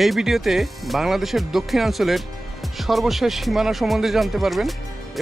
এই ভিডিওতে বাংলাদেশের দক্ষিণাঞ্চলের সর্বশেষ সীমানা সম্বন্ধে জানতে পারবেন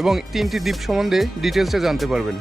এবং তিনটি দ্বীপ সম্বন্ধে ডিটেলসে জানতে পারবেন।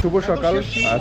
শুভ সকাল।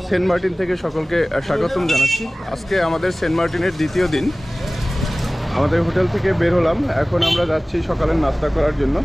সেন্ট মার্টিন থেকে সকলকে স্বাগতম জানাচ্ছি। আজকে আমাদের সেন্ট মার্টিনের দ্বিতীয় দিন। আমাদের হোটেল থেকে বের হলাম। এখন আমরা যাচ্ছি সকালের নাস্তা করার জন্য।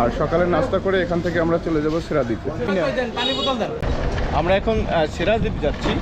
আর সকালের নাস্তা করে এখান থেকে আমরা চলে যাব সেরাদ্বীপে আমরা এখন সেরাদ্বীপ যাচ্ছি।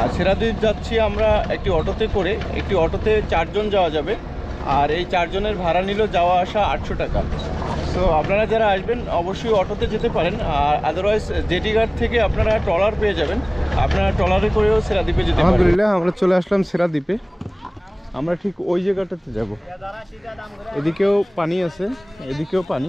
আর সেরাদ্বীপ যাচ্ছি আমরা একটি অটোতে করে। একটি অটোতে চারজন যাওয়া যাবে। আর এই চারজনের ভাড়া নিল যাওয়া আসা আটশো টাকা। তো আপনারা যারা আসবেন, অবশ্যই অটোতে যেতে পারেন। আর আদারওয়াইজ জেটি ঘাট থেকে আপনারা ট্রলার পেয়ে যাবেন। আপনারা ট্রলারে করেও সেরাদ্বীপে যেতে পারেন আলহামদুলিল্লাহ, আমরা চলে আসলাম সেরাদ্বীপে। আমরা ঠিক ওই জায়গাটাতে যাব। এদিকেও পানি আছে, এদিকেও পানি।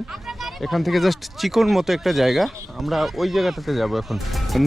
এখান থেকে জাস্ট চিকন মতো একটা জায়গা। আমরা ওই জায়গাটাতে যাব এখন।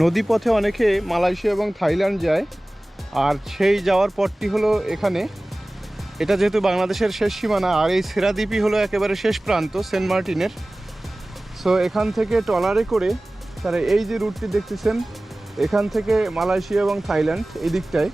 নদী পথে অনেকে মালয়েশিয়া এবং থাইল্যান্ড যায়। আর সেই যাওয়ার পথটি হলো এখানে। এটা যেহেতু বাংলাদেশের শেষ সীমানা, আর এই সেরাদ্বীপই হলো একেবারে শেষ প্রান্ত, সেন্ট মার্টিনের। সো এখান থেকে ট্রলারে করে তারা এই যে রুটটি দেখতেছেন, এখান থেকে মালয়েশিয়া এবং থাইল্যান্ড এই দিকটায়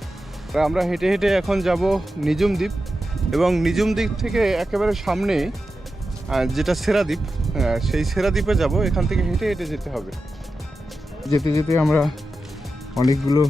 আমরা হেঁটে হেঁটে এখন যাব নিজুম দ্বীপ। এবং নিজুম দ্বীপ থেকে একেবারে সামনে আহ, যেটা সেরাদ্বীপ সেই সেরাদ্বীপে যাব এখান থেকে হেঁটে হেঁটে যেতে হবে। যেতে যেতে আমরা অনেকগুলো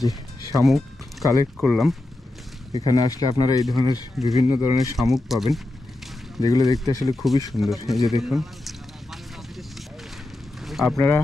যে শামুক কালেক্ট করলাম। এখানে আসলে আপনারা এই ধরনের বিভিন্ন ধরনের শামুক পাবেন যেগুলো দেখতে আসলে খুবই সুন্দর। এই যে দেখুন। আপনারা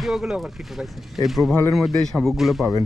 এই প্রভালের মধ্যে এই শামুকগুলো পাবেন।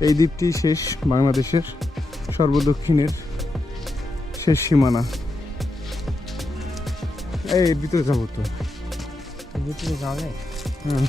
এই দ্বীপটি শেষ বাংলাদেশের সর্বদক্ষিণের শেষ সীমানা। এই ভিতরে যাব তো। হ্যাঁ।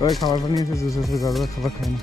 ওই খাবার পানি আছে জুস আছে দাদা খাবার খায় না।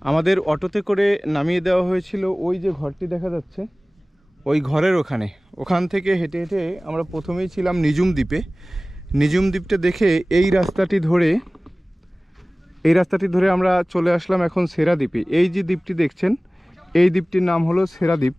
আমাদের অটোতে করে নামিয়ে দেওয়া হয়েছিল ওই যে ঘরটি দেখা যাচ্ছে ওই ঘরের ওখানে। ওখান থেকে হেঁটে হেঁটে আমরা প্রথমেই ছিলাম নিজুম দ্বীপে। নিজুম দ্বীপটা দেখে এই রাস্তাটি ধরে এই রাস্তাটি ধরে আমরা চলে আসলাম এখন সেরা দ্বীপে। এই যে দ্বীপটি দেখছেন এই দ্বীপটির নাম হলো সেরা দ্বীপ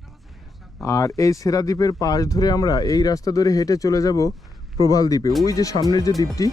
আর এই সেরা দ্বীপের পাশ ধরে আমরা এই রাস্তা ধরে হেঁটে চলে যাব প্রবাল দ্বীপে। ওই যে সামনের যে দ্বীপটি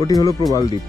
ওটি হলো প্রবাল দ্বীপ।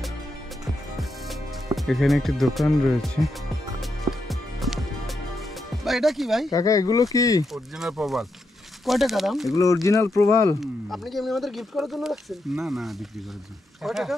এখানে একটি দোকান রয়েছে। ভাই এটা কি ভাই? কাকা এগুলো কি? অরিজিনাল প্রবাল। কয় টাকা দাম? এগুলো অরিজিনাল প্রবাল। আপনি কি এমনি আমাদের গিফট করার জন্য রাখছেন? না না বিক্রি করার জন্য। কয় টাকা?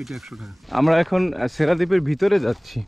এটা একশো টাকা। আমরা এখন সেরা দ্বীপের ভিতরে যাচ্ছি।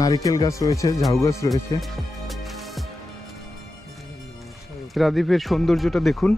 নারিকেল গাছ রয়েছে, ঝাউ গাছ রয়েছে। সেরা সৌন্দর্যটা দেখুন।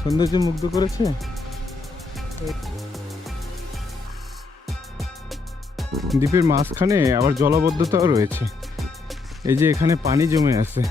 সৌন্দর্য মুগ্ধ করেছে? দ্বীপের মাঝখানে আবার জলবদ্ধতাও রয়েছে। এই যে এখানে পানি জমে আছে।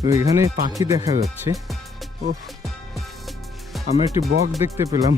তো এখানে পাখি দেখা যাচ্ছে। ও আমরা একটি বক দেখতে পেলাম।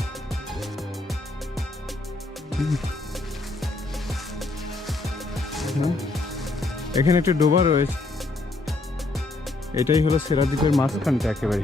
এখানে একটি ডোবা রয়েছে। এটাই হলো সেরা দ্বীপের মাঝখানটা একেবারে।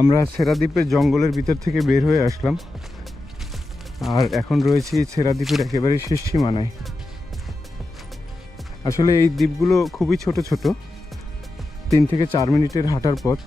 আমরা সেরাদ্বীপের জঙ্গলের ভিতর থেকে বের হয়ে আসলাম। আর এখন রয়েছি সেরাদ্বীপের একেবারে শেষ সীমানায়। আসলে এই দ্বীপগুলো খুবই ছোট ছোট। তিন থেকে চার মিনিটের হাঁটার পথ।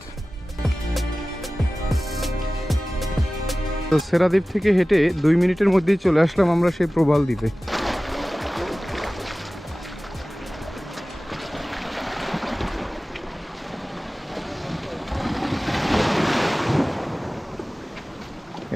তো সেরাদ্বীপ থেকে হেঁটে দুই মিনিটের মধ্যেই চলে আসলাম আমরা সেই প্রবাল দ্বীপে।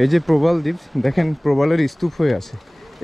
এই যে প্রবাল দ্বীপ, দেখেন প্রবালের স্তূপ হয়ে আছে।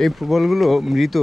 এই প্রবালগুলো মৃত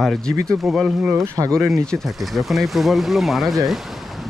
আর জীবিত প্রবাল হলো সাগরের নিচে থাকে। যখন এই প্রবালগুলো মারা যায়,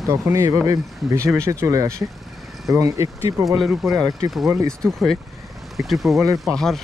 তখনই এভাবে ভেসে ভেসে চলে আসে এবং একটি প্রবালের উপরে আরেকটি প্রবাল স্তূপ হয়ে একটি প্রবালের পাহাড়,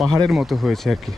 পাহাড়ের মতো হয়েছে আর কি।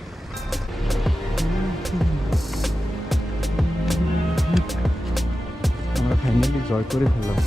আমরা ফাইনালি জয় করে ফেললাম।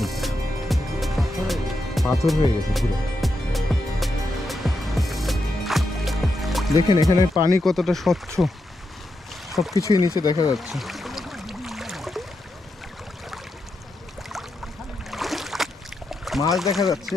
পাথর হয়ে গেছে পুরো। দেখেন, এখানে পানি কতটা স্বচ্ছ। সব কিছুই নিচে দেখা যাচ্ছে। মাছ দেখা যাচ্ছে।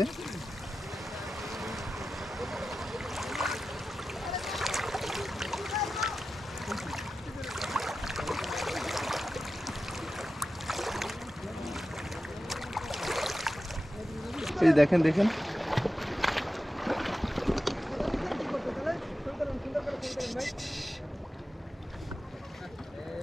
এই দেখেন দেখেন।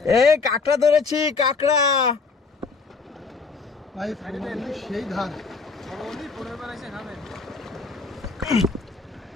এ কাঁকড়া ধরেছি কাঁকড়া। ভাই সেই ধার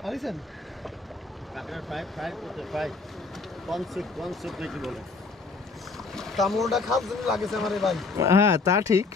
আরিছেন কামড়টা খাপ জন্য লাগেছে আমার এই ভাই। হ্যাঁ তা ঠিক।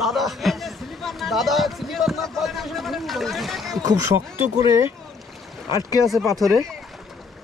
দাদা দাদা স্লিপার না পাওয়ার জন্য ভুল করেছে। খুব শক্ত করে আটকে আছে পাথরে।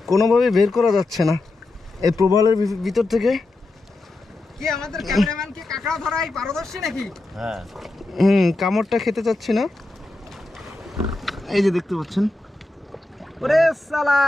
কোনোভাবে বের করা যাচ্ছে না। এই প্রবালের ভি- ভিতর থেকে। কি আমাদের ক্যামেরাম্যান কি কাঁকড়া ধরাই পারদর্শী নাকি? হুম কামড়টা খেতে চাচ্ছি না। এই যে দেখতে পাচ্ছেন। ওরে সালা!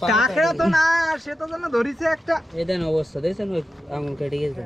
কাঁকড়া তো না সে তো যেন ধরিছে একটা। এদেন অবস্থা দেখছেন ওই আঙুল কেটে গেছে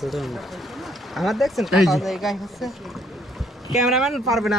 ছোট আমার দেখছেন? জায়গায় হচ্ছে ক্যামেরাম্যান পারবে না।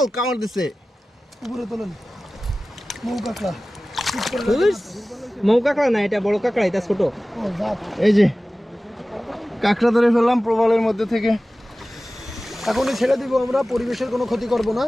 ও কামড় দিছে। উপরে তোলেন। মৌ কাকড়া। কাঁকড়া না এটা বড় কাঁকড়া এটা ছোট। এই যে কাঁকড়া ধরে ফেললাম প্রবালের মধ্যে থেকে। এখনই ছেড়ে দিব আমরা পরিবেশের কোনো ক্ষতি করব না।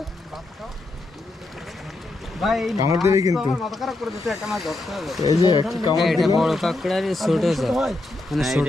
কামড় দেবে কিন্তু। মাথা খারাপ করে দিতে একটা মাছ ধরতে হবে। এই যে একটা কামড় এটা বড় কাঁকড়ার ছোট ছোট হয়। মানে ছোট।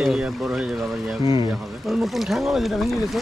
হুম। ওর নতুন ঠ্যাং হবে যেটা ভেঙে গেছে।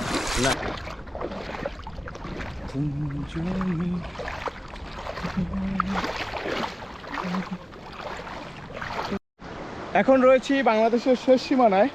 এখন রয়েছি বাংলাদেশের শেষ সীমানায়।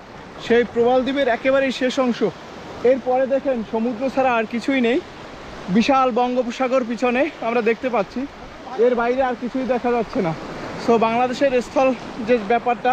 সেই প্রবাল দ্বীপের একেবারেই শেষ অংশ। এরপরে দেখেন, সমুদ্র ছাড়া আর কিছুই নেই। বিশাল বঙ্গোপসাগর পিছনে আমরা দেখতে পাচ্ছি। এর বাইরে আর কিছুই দেখা যাচ্ছে না। সো বাংলাদেশের স্থল যে ব্যাপারটা,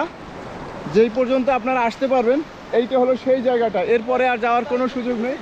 যেই পর্যন্ত আপনারা আসতে পারবেন, এইটা হলো সেই জায়গাটা। এরপরে আর যাওয়ার কোনো সুযোগ নেই।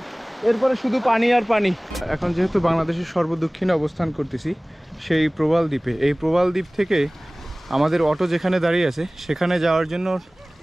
এরপরে শুধু পানি আর পানি। এখন যেহেতু বাংলাদেশের সর্বদক্ষিণে অবস্থান করতেছি, সেই প্রবাল দ্বীপে। এই প্রবাল দ্বীপ থেকে আমাদের অটো যেখানে দাঁড়িয়ে আছে, সেখানে যাওয়ার জন্য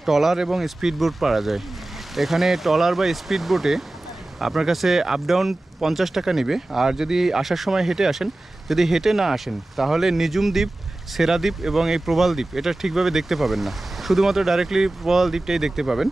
ট্রলার এবং স্পিড বোট পাওয়া যায়। এখানে ট্রলার বা স্পিড বোটে আপনার কাছে আপ ডাউন পঞ্চাশ টাকা নেবে। আর যদি আসার সময় হেঁটে আসেন, যদি হেঁটে না আসেন, তাহলে নিজুম দ্বীপ, সেরা দ্বীপ এবং এই প্রবাল দ্বীপ, এটা ঠিকভাবে দেখতে পাবেন না। শুধুমাত্র ডাইরেক্টলি প্রবাল দ্বীপটাই দেখতে পাবেন।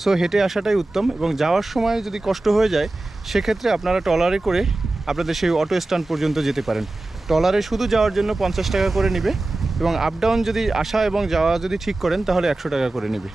সো হেঁটে আসাটাই উত্তম এবং যাওয়ার সময় যদি কষ্ট হয়ে যায় সেক্ষেত্রে আপনারা ট্রলারে করে আপনাদের সেই অটো স্ট্যান্ড পর্যন্ত যেতে পারেন। ট্রলারে শুধু যাওয়ার জন্য পঞ্চাশ টাকা করে নেবে এবং আপ ডাউন যদি আসা এবং যাওয়া যদি ঠিক করেন, তাহলে একশো টাকা করে নেবে।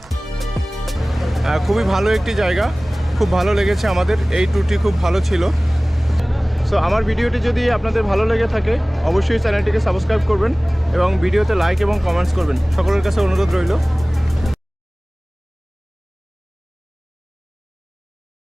খুবই ভালো একটি জায়গা। খুব ভালো লেগেছে আমাদের। এই ট্যুরটি খুব ভালো ছিল। সো আমার ভিডিওটি যদি আপনাদের ভালো লেগে থাকে, অবশ্যই চ্যানেলটিকে সাবস্ক্রাইব করবেন এবং ভিডিওতে লাইক এবং কমেন্টস করবেন। সকলের কাছে অনুরোধ রইল।